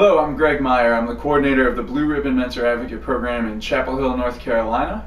Hello, I'm Graig Meyer. I'm the coordinator of the Blue Ribbon Mentor Advocate program in Chapel Hill, North Carolina.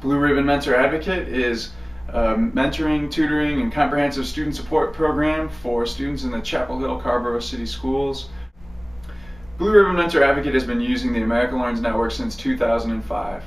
Blue Ribbon Mentor Advocate is a mentoring, tutoring, and comprehensive student support program for students in the Chapel Hill Carrboro City Schools. Blue Ribbon Mentor Advocate has been using the America Learns Network since 2005.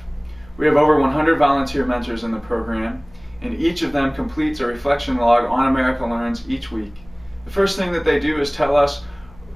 We have over 100 volunteer mentors in the program, and each of them completes a reflection log on America Learns each week. The first thing that they do is tell us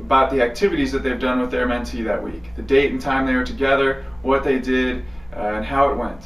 about the activities that they've done with their mentee that week, the date and time they were together, what they did, uh, and how it went.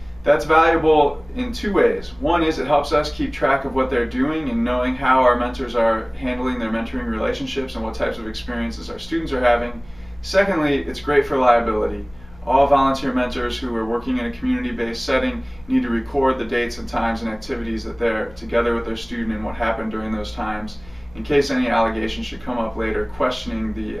That's valuable in two ways. One is it helps us keep track of what they're doing and knowing how our mentors are handling their mentoring relationships and what types of experiences our students are having. Secondly, it's great for liability. All volunteer mentors who are working in a community-based setting need to record the dates and times and activities that they're together with their student and what happened during those times in case any allegations should come up later questioning the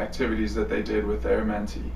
activities that they did with their mentee.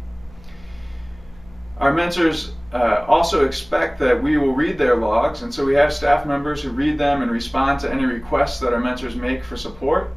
Our mentors uh, also expect that we will read their logs, and so we have staff members who read them and respond to any requests that our mentors make for support.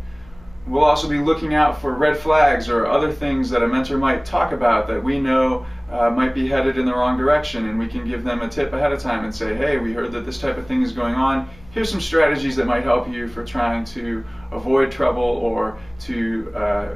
We'll also be looking out for red flags or other things that a mentor might talk about that we know uh, might be headed in the wrong direction, and we can give them a tip ahead of time and say, hey, we heard that this type of thing is going on. Here's some strategies that might help you for trying to avoid trouble or to uh,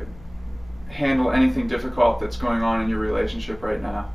handle anything difficult that's going on in your relationship right now.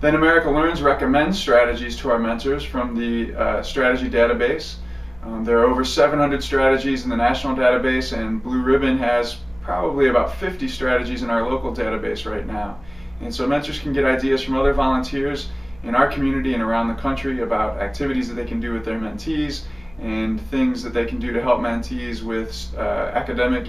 Then America Learns recommends strategies to our mentors from the uh, strategy database. Um, there are over 700 strategies in the national database and Blue Ribbon has probably about 50 strategies in our local database right now. And so mentors can get ideas from other volunteers in our community and around the country about activities that they can do with their mentees and things that they can do to help mentees with uh, academic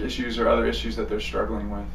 issues or other issues that they're struggling with.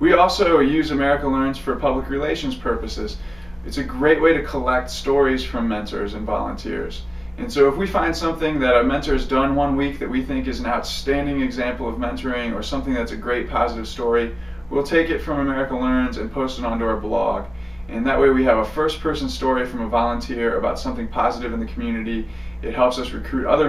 We also use America Learns for public relations purposes. It's a great way to collect stories from mentors and volunteers. And so if we find something that a mentor has done one week that we think is an outstanding example of mentoring or something that's a great positive story, we'll take it from America Learns and post it onto our blog. And that way we have a first person story from a volunteer about something positive in the community. It helps us recruit other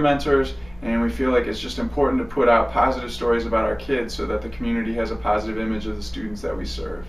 mentors and we feel like it's just important to put out positive stories about our kids so that the community has a positive image of the students that we serve.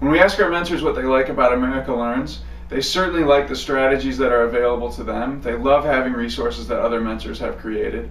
When we ask our mentors what they like about America Learns, they certainly like the strategies that are available to them. They love having resources that other mentors have created.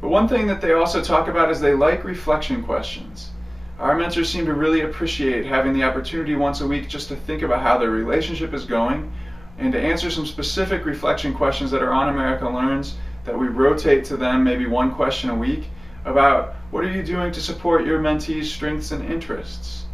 But one thing that they also talk about is they like reflection questions. Our mentors seem to really appreciate having the opportunity once a week just to think about how their relationship is going and to answer some specific reflection questions that are on America Learns that we rotate to them maybe one question a week about what are you doing to support your mentee's strengths and interests?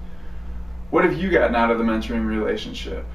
What have you gotten out of the mentoring relationship?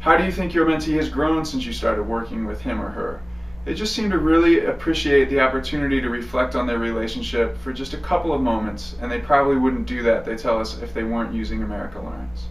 How do you think your mentee has grown since you started working with him or her? They just seem to really appreciate the opportunity to reflect on their relationship for just a couple of moments, and they probably wouldn't do that, they tell us, if they weren't using America Learns.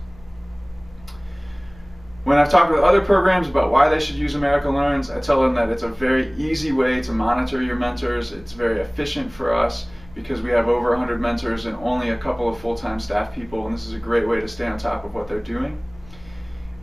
When I've talked with other programs about why they should use America Learns, I tell them that it's a very easy way to monitor your mentors. It's very efficient for us because we have over 100 mentors and only a couple of full-time staff people, and this is a great way to stay on top of what they're doing.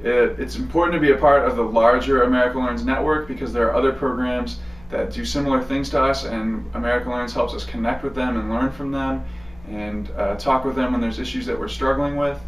It, it's important to be a part of the larger America Learns network because there are other programs that do similar things to us, and America Learns helps us connect with them and learn from them and uh, talk with them when there's issues that we're struggling with.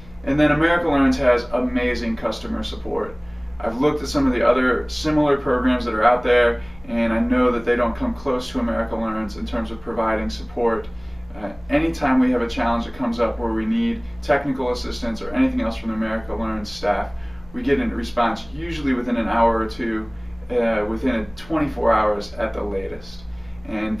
And then America Learns has amazing customer support. I've looked at some of the other similar programs that are out there, and I know that they don't come close to America Learns in terms of providing support. Uh, anytime we have a challenge that comes up where we need technical assistance or anything else from the America Learns staff, we get a response usually within an hour or two, uh, within 24 hours at the latest. And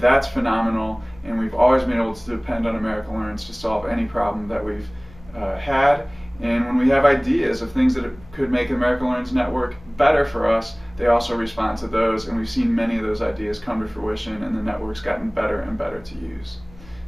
that's phenomenal, and we've always been able to depend on America Learns to solve any problem that we've uh, had. And when we have ideas of things that could make America Learns Network better for us, they also respond to those. And we've seen many of those ideas come to fruition, and the network's gotten better and better to use.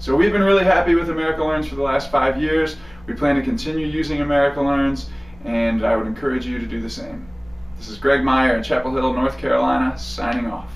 So we've been really happy with America Learns for the last five years. We plan to continue using America Learns, and I would encourage you to do the same. This is Graig Meyer in Chapel Hill, North Carolina, signing off.